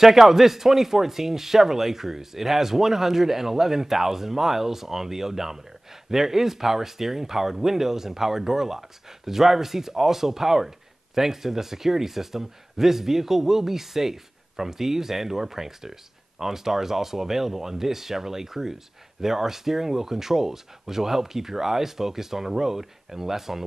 Check out this 2014 Chevrolet Cruze. It has 111,000 miles on the odometer. There is power steering, powered windows, and powered door locks. The driver's seat's also powered. Thanks to the security system, this vehicle will be safe from thieves and or pranksters. OnStar is also available on this Chevrolet Cruze. There are steering wheel controls, which will help keep your eyes focused on the road and less on the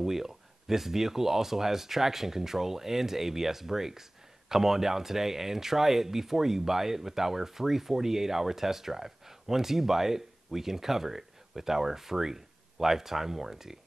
wheel. This vehicle also has traction control and ABS brakes. Come on down today and try it before you buy it with our free 48 hour test drive. Once you buy it, we can cover it with our free lifetime warranty.